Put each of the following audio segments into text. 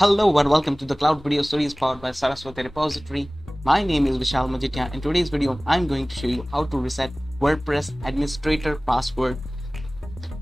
Hello and welcome to the Cloud Video Series powered by Saraswati Repository. My name is Vishal Majithia. In today's video, I'm going to show you how to reset WordPress administrator password.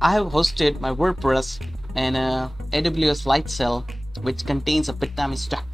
I have hosted my WordPress in a AWS Lightsail which contains a Bitnami stack.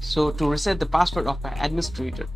So to reset the password of my administrator,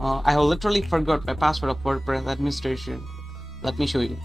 uh, I have literally forgot my password of WordPress administration. Let me show you.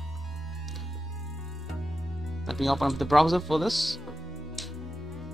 Let me open up the browser for this.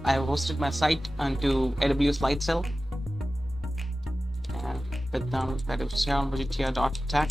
I have hosted my site onto AWS Lightsail and with them that is tech.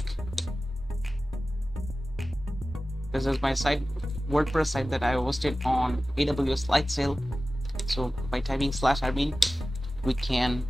This is my site, WordPress site that I hosted on AWS Lightsail. So by typing slash admin, we can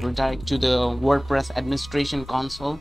redirect to the WordPress administration console.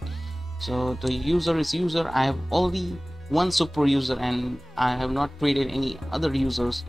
So the user is user. I have only one super user and I have not created any other users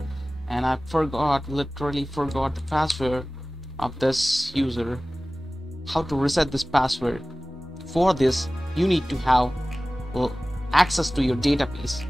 and I forgot literally forgot the password of this user. How to reset this password. For this you need to have well, access to your database.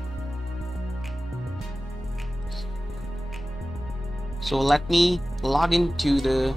So let me log into the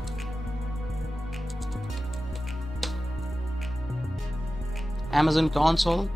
Amazon console.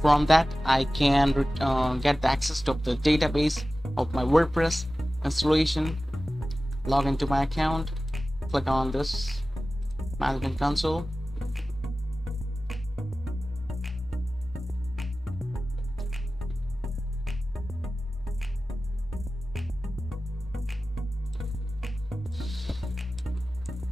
From that I can uh, get the access to the database of my WordPress installation log into my account click on this management console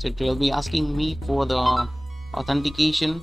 so it will be asking me for the authentication.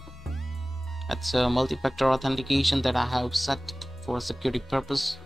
It's a multi-factor authentication that I have set for security purpose.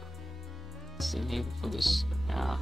Let's enable for this yeah.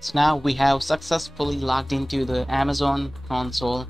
So now we have successfully logged into the Amazon console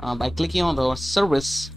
uh, by clicking on the service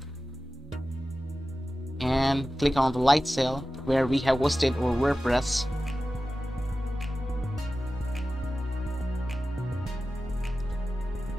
and click on the Lightsail where we have hosted our WordPress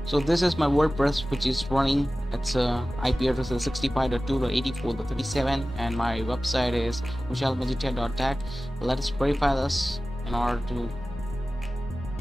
so this is my wordpress which is running. It's uh, a ip address is 65.2.84.37 and my website is vishalmajithia.tech let us verify this in order to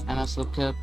and let's look up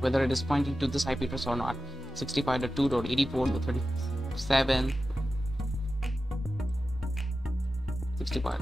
whether it is pointing to this ip address or not. 65.2.84.37 65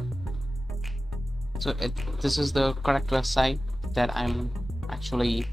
so it, this is the correct website that I'm actually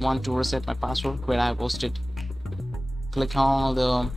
want to reset my password where I posted. Click on the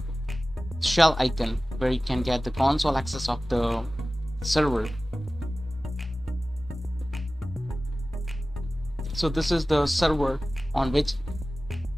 shell icon where you can get the console access of the server. So this is the server on which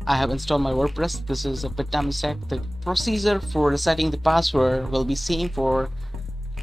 I have installed my WordPress. This is a bit Bitnami stack the procedure for resetting the password will be same for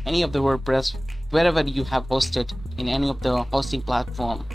any of the WordPress wherever you have hosted in any of the hosting platform.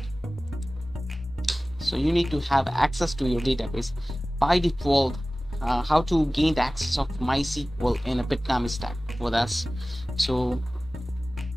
So you need to have access to your database. By default uh, how to gain the access of MySQL in a Bitnami stack for us. So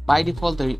by default the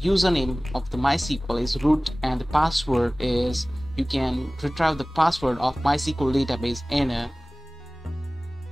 username of the MySQL is root and the password is you can retrieve the password of MySQL database in a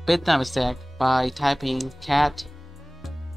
Bitnami stack by typing cat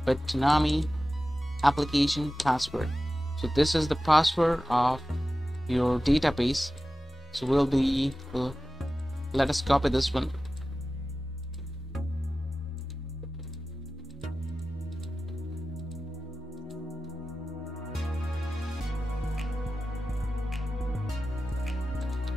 Bitnami application password. So this is the password of your database. So we'll be we'll, let us copy this one.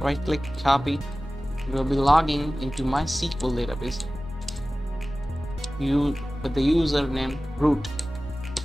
Right click copy. We'll be logging into MySQL database. You with the username root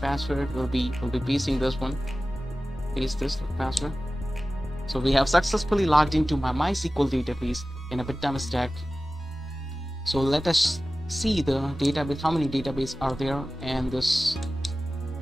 password will be will be pasting this one. Paste this password so we have successfully logged into my MySQL database in a Bitnami stack. So let us see the database how many database are there and this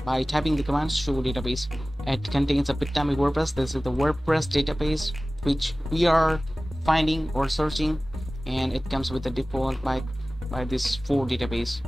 by typing the command show database it contains a Bitnami WordPress. This is the WordPress database which we are finding or searching and it comes with the default by by this four database.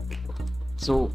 So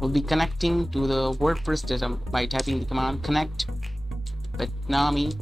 will be connecting to the WordPress system um, by typing the command connect bitnami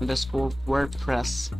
underscore WordPress.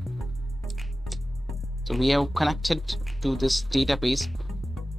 So we have connected to this database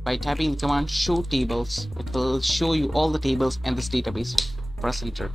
by typing the command show tables. It will show you all the tables in this database. Press enter.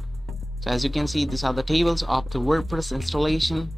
So as you can see, these are the tables of the WordPress installation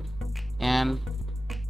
and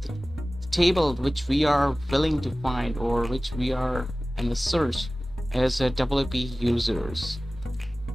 the table which we are willing to find or which we are in the search is a WP users.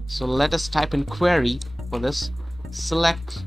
So let us type in query for this. Select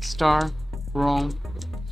star from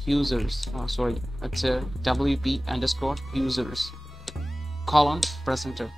users. Oh, sorry, it's a WP underscore users colon press enter.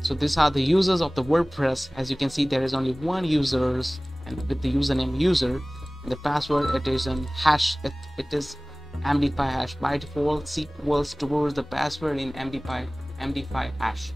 So these are the users of the WordPress. As you can see, there is only one users and with the username user. The password it is in hash. It, it is MD5 hash by default. SQL stores the password in MD5 MD5 hash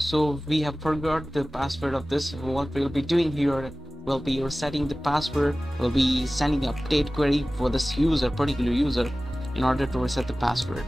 so we have forgot the password of this. What we'll be doing here will be resetting the password. We'll be sending update query for this user particular user in order to reset the password.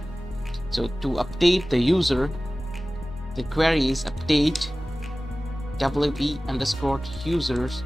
So to update the user the query is update wp underscore users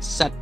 set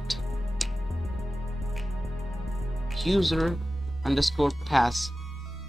user underscore pass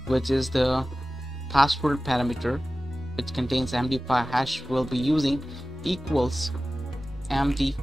which is the password parameter which contains md5 hash will be using equals md5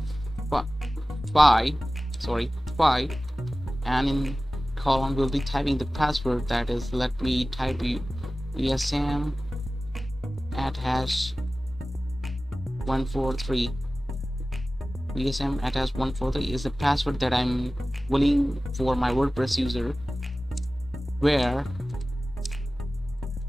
sorry 5 and in column we'll be typing the password that is let me type you esm at hash 143 vsm at hash 143 is the password that i'm willing for my wordpress user where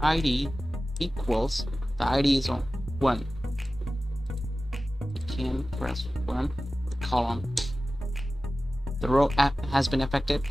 id equals the id is on 1 you can press 1 column the row app has been affected.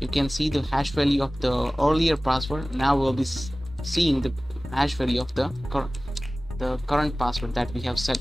You can see the hash value of the earlier password. Now we'll be seeing the hash value of the cur the current password that we have set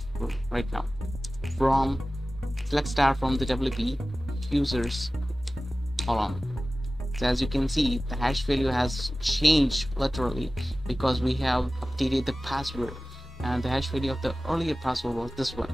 right now. From select star from the WP users column so as you can see the hash value has changed literally because we have updated the password. And the hash value of the earlier password was this one.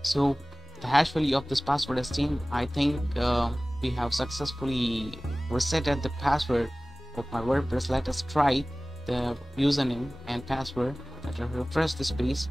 So the hash value of this password has changed. I think uh, we have successfully resetted the password of my wordpress. Let us try the username and password. Let us refresh the space.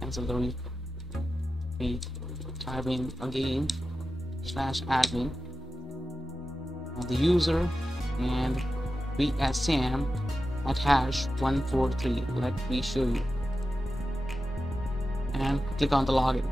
Cancel the read we type in again slash admin the user and vsm at hash 143 let me show you. And click on the login.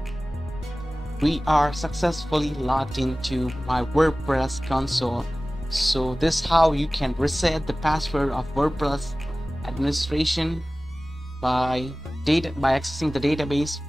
We are successfully logged into my WordPress console. So this how you can reset the password of WordPress administration by data by accessing the database.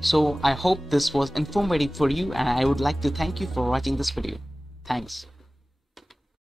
So I hope this was informative for you and I would like to thank you for watching this video Thanks.